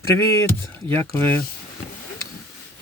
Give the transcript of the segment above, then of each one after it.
Привіт! Як ви?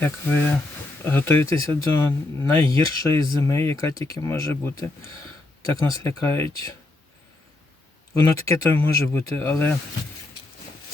Як ви готуєтеся до найгіршої зими, яка тільки може бути? Так нас лякають. Воно таке то й може бути, але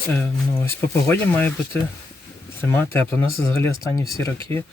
е, ну, ось по погоді має бути зима тепла. У нас взагалі останні всі роки.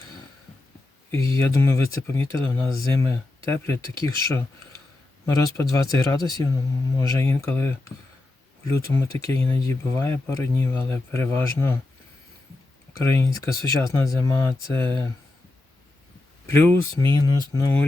І я думаю, ви це помітили, у нас зими теплі, таких, що мороз по 20 градусів, ну, може інколи лютому таке іноді буває пару днів, але переважно українська сучасна зима це плюс, мінус 0,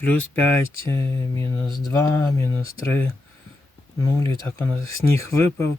плюс 5, е, мінус 2, мінус 3, 0. І так воно сніг випав,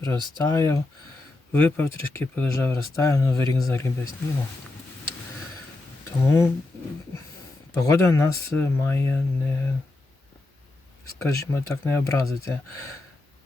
розтаяв, випав, трішки полежав, розтаяв, новий рік взагалі без снігу. Тому погода нас е, має не, скажімо так, не образити.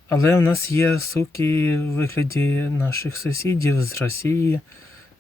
Але у нас є суки в вигляді наших сусідів з Росії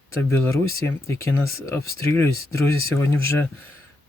та Білорусі, які нас обстрілюють. Друзі, сьогодні вже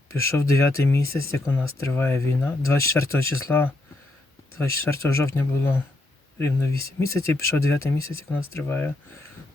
пішов 9 місяць, як у нас триває війна. 24 числа, 24 жовтня було рівно 8 місяців, пішов 9 місяць, як у нас триває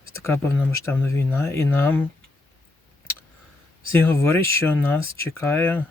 ось така повномасштабна війна. І нам всі говорять, що нас чекає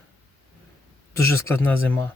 дуже складна зима.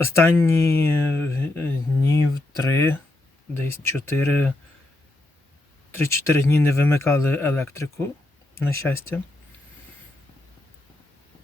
Останні е, днів три, десь чотири, три-чотири дні не вимикали електрику, на щастя.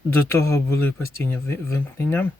До того були постійні вимкнення.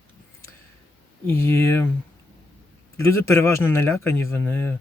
І люди переважно налякані, вони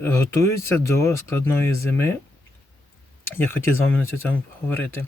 готуються до складної зими. Я хотів з вами на цю тему поговорити.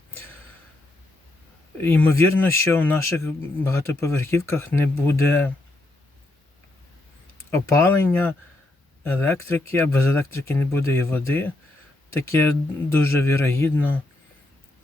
Ймовірно, що в наших багатоповерхівках не буде опалення, електрики, а без електрики не буде і води. Таке дуже вірогідно.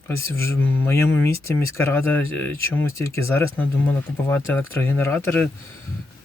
Ось в моєму місті міська рада е, чомусь тільки зараз надумала купувати електрогенератори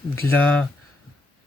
для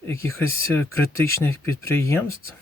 якихось е, критичних підприємств.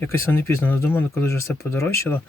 Якось вони пізно надумали, коли вже все подорожчало,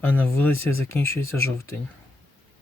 а на вулиці закінчується жовтень.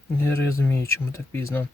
Не розумію, чому так пізно.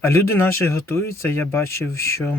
А люди наші готуються. Я бачив, що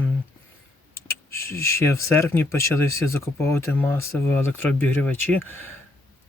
ще в серпні почали всі закуповувати масово електрообігрівачі,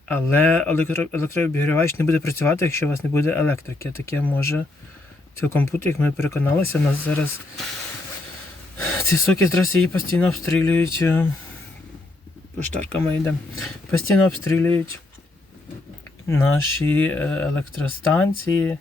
але електро- електрообігрівач не буде працювати, якщо у вас не буде електрики. Таке може цілком бути, як ми переконалися. Нас зараз ці соки з Росії постійно обстрілюють. е, Поштарками йде. Постійно обстрілюють наші е, електростанції,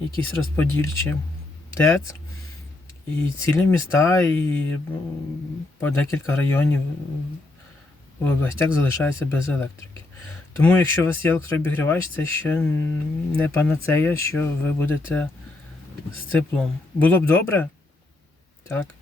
якісь розподільчі, ТЕЦ. І цілі міста, і по декілька районів в областях залишаються без електрики. Тому, якщо у вас є електрообігрівач, це ще не панацея, що ви будете з теплом. Було б добре. Так.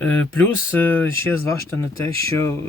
Е, Плюс е, ще зважте на те, що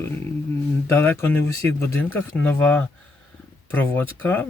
далеко не в усіх будинках нова проводка,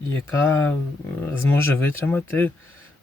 яка е, зможе витримати,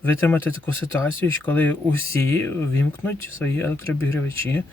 витримати таку ситуацію, що коли усі вімкнуть свої електрообігрівачі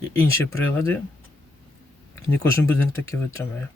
і інші прилади, не кожен будинок таки витримає.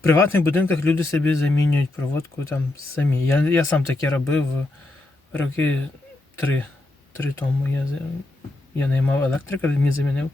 В приватних будинках люди собі замінюють проводку там самі. Я, я сам таке робив роки три, три тому. Я, я наймав електрика, він мені замінив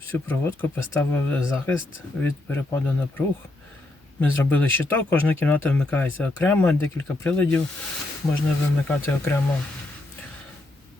всю проводку, поставив захист від перепаду напруг. Ми зробили щиток, кожна кімната вмикається окремо, декілька приладів можна вимикати окремо.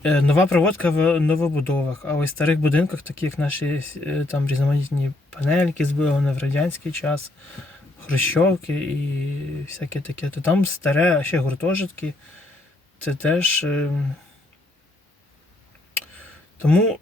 Е, Нова проводка в новобудовах, а ось в старих будинках, таких наші е, там різноманітні панельки збудовані в радянський час, хрущовки і всяке таке, то там старе, а ще гуртожитки. Це теж. е, Тому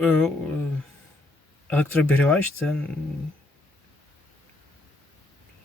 електрообігрівач це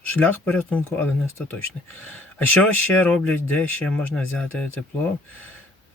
шлях порятунку, але не остаточний. А що ще роблять, де ще можна взяти тепло?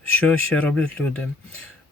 Що ще роблять люди?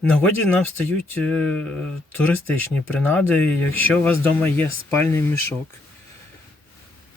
В нагоді нам стають е, туристичні принади. Якщо у вас вдома є спальний мішок,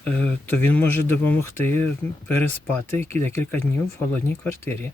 е, то він може допомогти переспати декілька днів в холодній квартирі.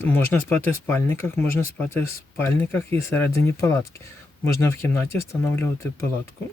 Можна спати в спальниках, можна спати в спальниках і всередині палатки. Можна в кімнаті встановлювати палатку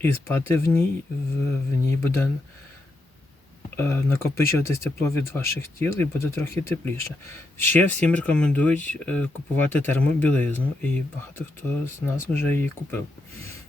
і спати в ній. В, в ній буде е, накопичуватись тепло від ваших тіл і буде трохи тепліше. Ще всім рекомендують е, купувати термобілизну, і багато хто з нас вже її купив.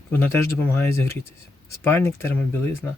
Вона теж допомагає зігрітися. Спальник, термобілизна.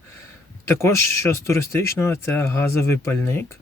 Також, що з туристичного, це газовий пальник,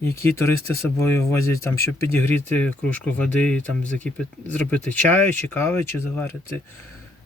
який туристи з собою возять, там, щоб підігріти кружку води, там, закипя- зробити чаю, чи кави, чи заварити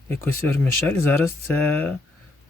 якусь вермішель. Зараз це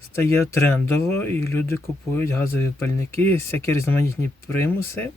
стає трендово, і люди купують газові пальники, всякі різноманітні примуси.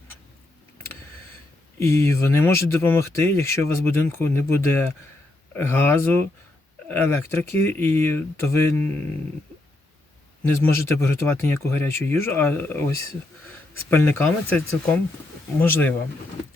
І вони можуть допомогти, якщо у вас в будинку не буде газу, електрики, і то ви не зможете приготувати ніяку гарячу їжу, а ось з пальниками це цілком можливо.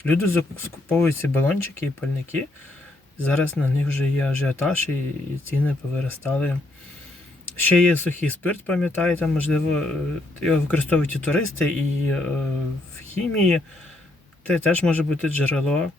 Люди зак- скуповують ці балончики і пальники. Зараз на них вже є ажіотаж і, ціни повиростали. Ще є сухий спирт, пам'ятаєте, можливо, е, його використовують і туристи, і е, в хімії. Це теж може бути джерело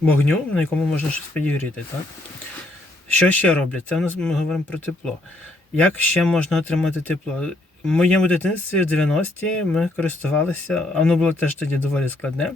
вогню, на якому можна щось підігріти. Так? Що ще роблять? Це у нас ми говоримо про тепло. Як ще можна отримати тепло? В моєму дитинстві в 90-ті ми користувалися, воно було теж тоді доволі складне.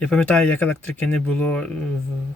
Я пам'ятаю, як електрики не було е, в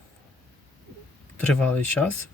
тривалий час.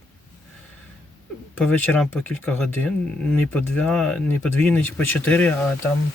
По вечорам по кілька годин, не по два, не по дві, не по чотири, а там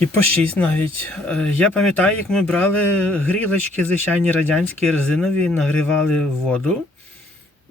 і по шість навіть. Е, Я пам'ятаю, як ми брали грілочки, звичайні радянські резинові, нагрівали воду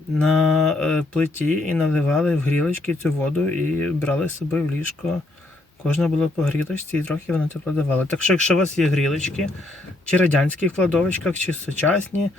на е, плиті і наливали в грілочки цю воду і брали з собою в ліжко. Кожна була по грілочці і трохи вона тепло давала. Так що, якщо у вас є грілочки, чи радянські в кладовочках, чи сучасні, е,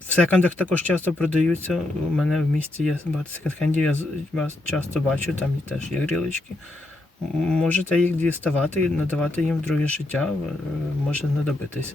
в секондах також часто продаються. У мене в місті є багато секонд-хендів, я вас часто бачу, там теж є грілочки. Можете їх діставати і надавати їм друге життя, е, може знадобитись.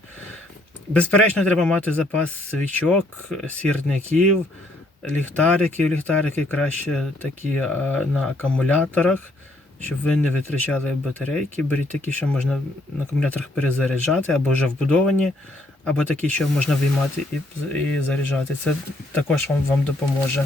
Безперечно, треба мати запас свічок, сірників, ліхтариків. Ліхтарики краще такі е, на акумуляторах, щоб ви не витрачали батарейки. Беріть такі, що можна на акумуляторах перезаряджати, або вже вбудовані, або такі, що можна виймати і, і заряджати. Це також вам, вам допоможе.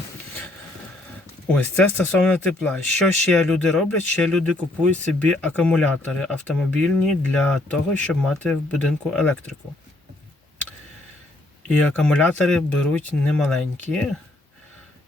Ось це стосовно тепла. Що ще люди роблять? Ще люди купують собі акумулятори автомобільні для того, щоб мати в будинку електрику. І акумулятори беруть немаленькі.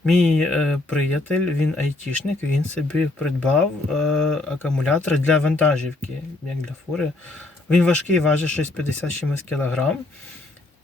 Мій е, приятель, він айтішник, він собі придбав е, акумулятор для вантажівки, як для фури. Він важкий, важить щось 50 чимось кілограм,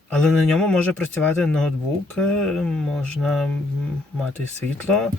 але на ньому може працювати ноутбук, е, можна мати світло.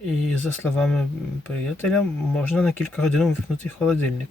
І за словами приятеля, можна на кілька годин вимкнути холодильник.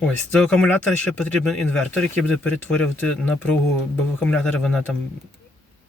Ось, до акумулятора ще потрібен інвертор, який буде перетворювати напругу, бо в акумуляторі вона там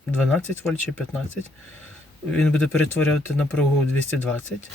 12 вольт чи 15. Він буде перетворювати напругу 220.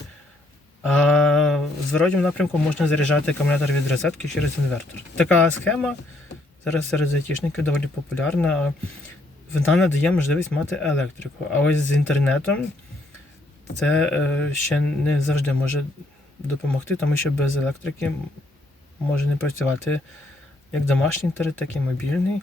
А в зворотньому напрямку можна заряджати акумулятор від розетки через інвертор. Така схема зараз серед айтішників доволі популярна. Вона надає можливість мати електрику. А ось з інтернетом це е, ще не завжди може допомогти, тому що без електрики може не працювати як домашній інтернет, так і мобільний.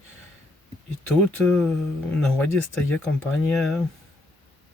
І тут е, в нагоді стає компанія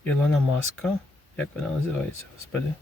Ілона Маска. Як вона називається, господи?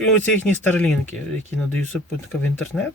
Оці їхні старлінки, які надають супутниковий інтернет.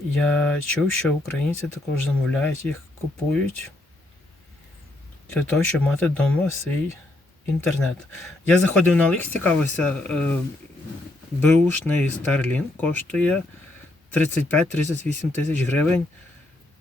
Я чув, що українці також замовляють їх, купують для того, щоб мати вдома свій інтернет. Я заходив на Олікс, цікавився, е, беушний Starlink коштує 35-38 тисяч гривень.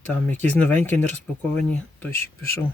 Там якісь новенькі не розпаковані, дощик пішов.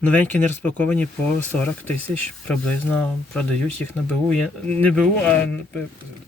Новенькі не розпаковані по 40 тисяч приблизно продають їх на БУ. Не БУ, а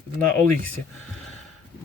на Оліксі.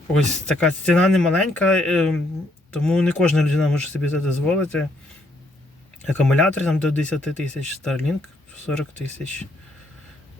Ось така ціна не маленька, е, тому не кожна людина може собі це дозволити. Акумулятор там до 10 тисяч, Starlink 40 тисяч.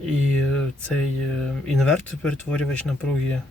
І е, цей е, інвертор перетворювач напруги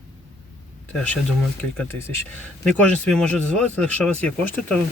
теж, я думаю, кілька тисяч. Не кожен собі може дозволити, але якщо у вас є кошти, то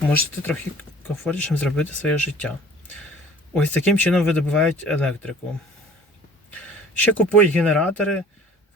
можете трохи комфортнішим зробити своє життя. Ось таким чином видобувають електрику. Ще купують генератори,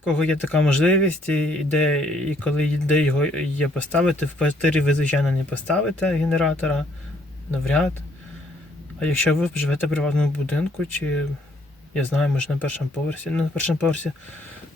в кого є така можливість, і де, і коли де його є поставити, в квартирі ви, звичайно, не поставите генератора навряд. А якщо ви живете в приватному будинку чи Я знаю, може на першому поверсі. Ну, на першому поверсі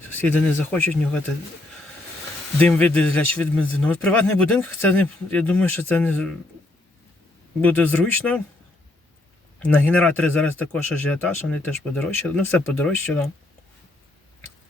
сусіди не захочуть нюхати дим виділяч від бензину. В приватних будинках це не. Я думаю, що це не буде зручно. На генератори зараз також ажіотаж, вони теж подорожчали. Ну, все подорожчало.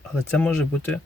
Але це може бути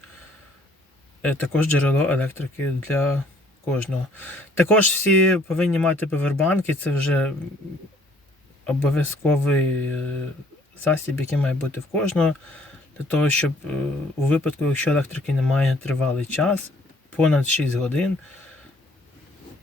е, також джерело електрики для кожного. Також всі повинні мати повербанки, це вже обов'язковий е, засіб, який має бути в кожного, для того, щоб е, у випадку, якщо електрики немає тривалий час, понад 6 годин,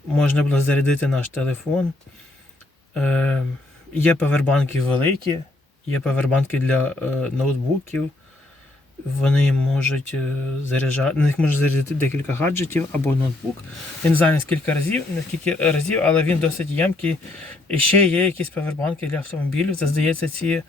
можна було зарядити наш телефон. Е, Є павербанки великі, є павербанки для е, ноутбуків. Вони можуть е, заряджати, на них можна зарядити декілька гаджетів або ноутбук. Я не знаю разів, наскільки разів, але він досить ємкий. І ще є якісь павербанки для автомобілів. Це здається, ці,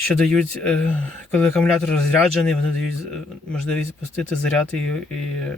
що дають, е, коли акумулятор розряджений, вони дають е, можливість пустити заряд і, і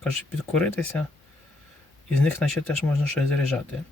кажуть, підкуритися. І з них наче теж можна щось заряджати.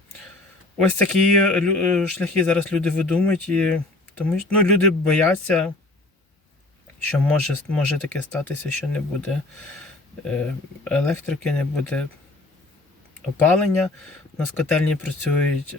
Ось такі е, шляхи зараз люди видумують, і тому ну, люди бояться, що може, може таке статися, що не буде електрики, не буде опалення. У нас котельні працюють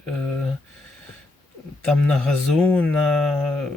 там на газу, на,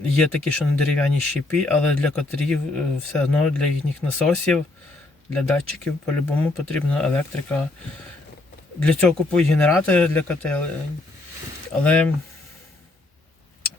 є такі, що на дерев'яній щепі, але для котрів е, все одно для їхніх насосів, для датчиків по-любому потрібна електрика. Для цього купують генератори для котелень. Але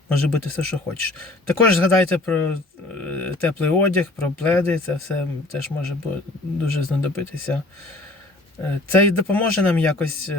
може бути все, що хочеш. Також згадайте про е, теплий одяг, про пледи, це все теж може дуже знадобитися. Е, Це допоможе нам якось.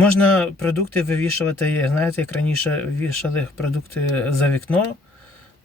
Можна продукти вивішувати, знаєте, як раніше вішали продукти за вікно,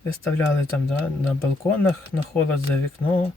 виставляли там да, на балконах на холод за вікно.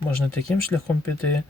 Можна таким шляхом піти.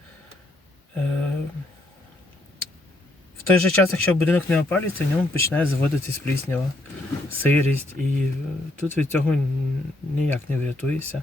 Е, В той же час, якщо будинок не опалюється, в ньому починає заводитись пліснява, сирість, і е, тут від цього ніяк не врятуєшся.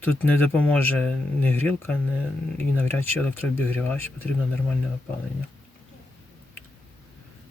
Тут не допоможе ні грілка, ні, і навряд чи електрообігрівач, потрібно нормальне опалення.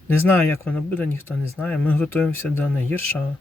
Не знаю, як воно буде, ніхто не знає. Ми готуємося до найгіршого.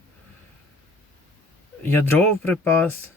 Ядро в припас,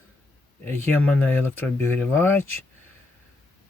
є в мене електрообігрівач.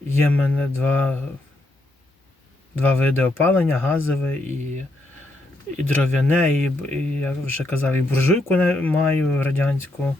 Є в мене два, два види опалення, газове і, і дров'яне, і, і я вже казав, і буржуйку не маю радянську,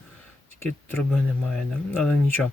тільки труби немає, але нічого.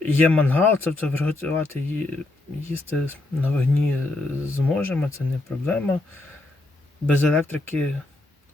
Є мангал, тобто приготувати ї- їсти на вогні зможемо, це не проблема. Без електрики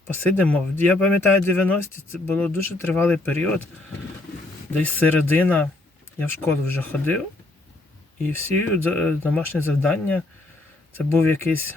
посидимо. Я пам'ятаю 90-ті, це було дуже тривалий період. Десь середина. Я в школу вже ходив. І всі домашні завдання. Це був якийсь.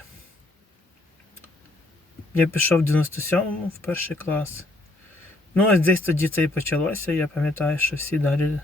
Я пішов в 97-му в перший клас. Ну, ось десь тоді це і почалося. Я пам'ятаю, що всі далі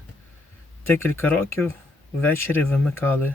декілька років ввечері вимикали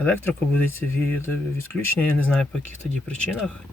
електрику, ці відключення, я не знаю по яких тоді причинах.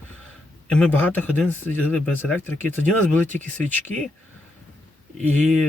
І ми багато годин сиділи без електрики. Тоді у нас були тільки свічки і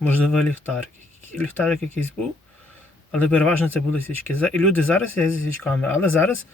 можливо, ліхтарик. Ліхтарик якийсь був, але переважно це були свічки. І люди зараз є зі свічками, але зараз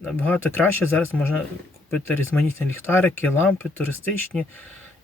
набагато краще. Зараз можна купити різноманітні ліхтарики, лампи туристичні,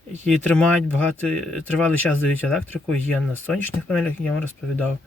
які тримають багато, тривалий час дають електрику, є на сонячних панелях, як я вам розповідав.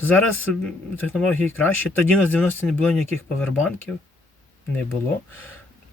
То зараз технології кращі. Тоді на 90 не було ніяких павербанків. Не було.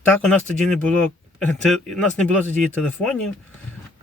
Так, у нас тоді не було. У нас не було тоді і телефонів,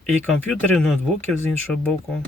і комп'ютерів, ноутбуків з іншого боку.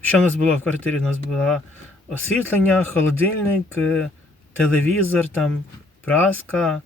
Що в нас було в квартирі? У нас було освітлення, холодильник, е, телевізор, там, праска,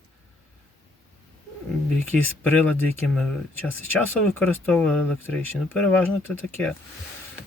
якісь прилади, які ми час від часу використовували електричні. Ну, переважно це таке.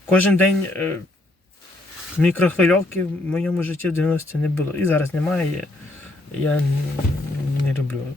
Кожен день е, мікрохвильовки в моєму житті в 90-ті не було. І зараз немає. Я не люблю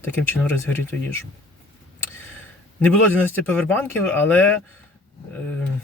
таким чином розгоріту їжу. Не було 90 павербанків, але е,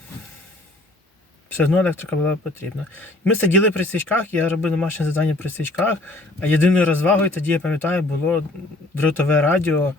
все одно електрика була потрібна. Ми сиділи при свічках, я робив домашнє завдання при свічках, а єдиною розвагою тоді, я пам'ятаю, було дротове радіо.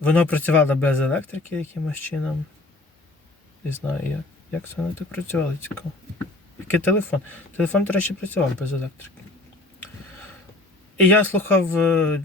Воно працювало без електрики якимось чином. Не знаю, як, як це воно так працювало, цікаво. Який телефон? Телефон, до речі, працював без електрики. І я слухав е,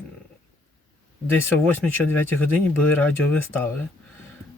десь о 8 чи 9 годині були радіовистави,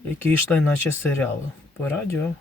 які йшли наче серіали по радіо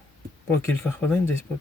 по кілька хвилин, десь по.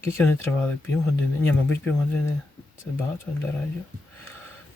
Скільки вони тривали? Півгодини? Ні, мабуть, півгодини. Це багато для радіо.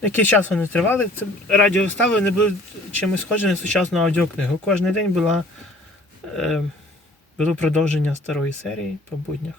Який час вони тривали? Це радіовистави вони були чимось схожі на сучасну аудіокнигу. Кожен день була, е, було продовження старої серії по буднях.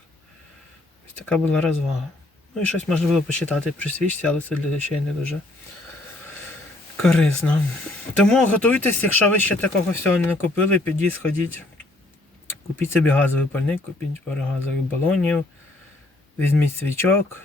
Ось така була розвага. Ну і щось можна було почитати при свічці, але це для дітей не дуже корисно. Тому готуйтесь, якщо ви ще такого всього не накупили, підіть, сходіть. Купіть собі газовий пальник, купіть пару газових балонів, візьміть свічок,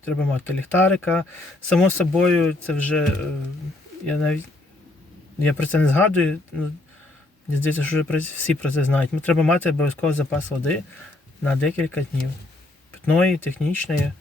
треба мати ліхтарика. Само собою, це вже. е, Я навіть я про це не згадую. Мені здається, що вже всі про це знають. Ми треба мати обов'язково запас води на декілька днів. Питної, технічної,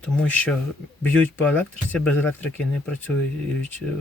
тому що б'ють по електриці, без електрики не працюють е,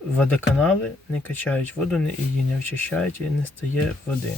водоканали, не качають воду, її не очищають і не стає води.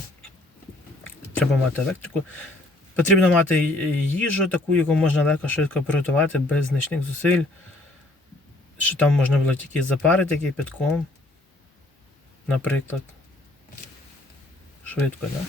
Треба мати електрику. Потрібно мати їжу, таку, яку можна легко швидко приготувати без значних зусиль. Що там можна було тільки запарити кипятком, наприклад. Швидко, да?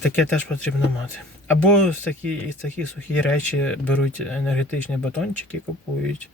Таке теж потрібно мати. Або з такі, такі сухі речі беруть енергетичні батончики, купують.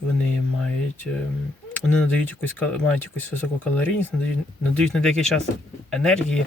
Вони мають. ем, Вони надають якусь мають якусь високу калорійність, надають, надають на деякий час енергії,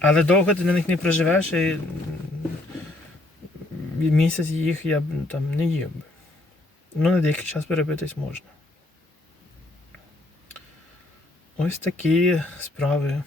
але довго ти на них не проживеш і місяць їх я б там не їв би. Ну, на деякий час перебитись можна. Ось такі справи.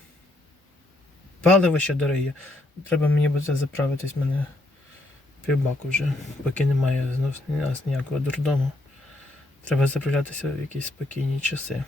Паливо ще дороге. Треба мені буде заправитись мене півбаку вже, поки немає знов нас ніякого дурдому. Треба заправлятися в якісь спокійні часи.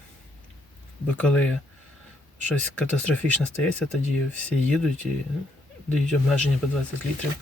Бо коли щось катастрофічне стається, тоді всі їдуть і дають обмеження по 20 літрів.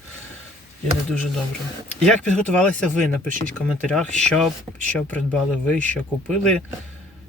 І не дуже добре. Як підготувалися ви? Напишіть в коментарях, що, що придбали ви, що купили,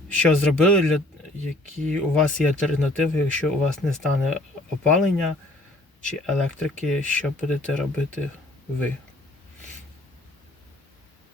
що зробили, для які у вас є альтернативи, якщо у вас не стане опалення чи електрики, що будете робити ви.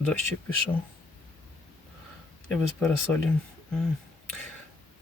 Дощик пішов. Я без парасолі.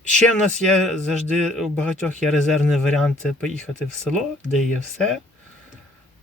Ще в нас є завжди у багатьох є резервний варіант поїхати в село, де є все,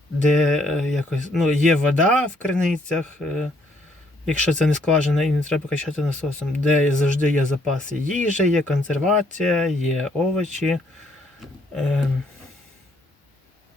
де е, якось ну, є вода в криницях, е, якщо це не скважина і не треба качати насосом, де завжди є запаси їжі, є консервація, є овочі. Е,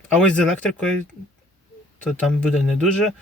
а ось з електрикою, то там буде не дуже.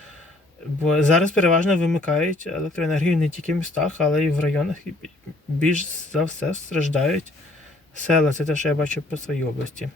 Бо зараз переважно вимикають електроенергію не тільки в містах, але й в районах. Більш за все страждають села. Це те, що я бачу по своїй області.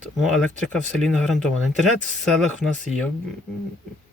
Тому електрика в селі не гарантована. Інтернет в селах в нас є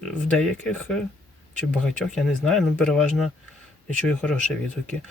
в деяких е, чи багатьох, я не знаю, ну переважно я чую хороші відгуки.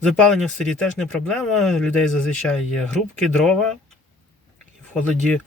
Запалення в селі теж не проблема. Людей зазвичай є грубки, дрова. І в холоді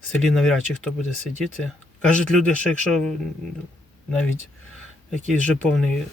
в селі навряд чи хто буде сидіти. Кажуть люди, що якщо навіть якийсь вже повний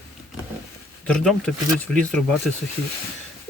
дурдом, то підуть в ліс рубати сухі,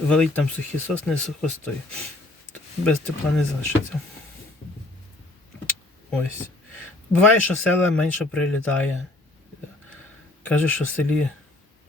валить там сухі сосни, сухостой. Без тепла не залишиться. Ось. Буває, що села менше прилітає. Каже, що в селі.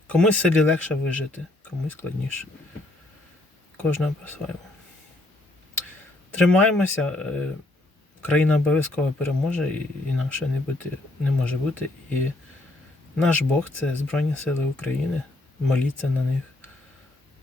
Комусь в селі легше вижити, комусь складніше. Кожного по-своєму. Тримаємося. е, Країна обов'язково переможе, інакше не, бути, не може бути. І наш Бог це Збройні Сили України. Моліться на них,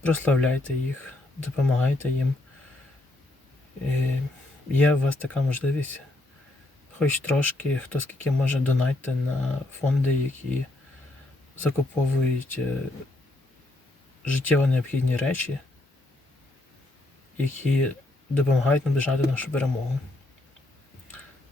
прославляйте їх, допомагайте їм. І є у вас така можливість, хоч трошки, хто скільки може донайте на фонди, які закуповують е, життєво необхідні речі, які допомагають наближати нашу перемогу.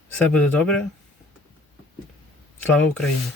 Все буде добре. Слава Україні!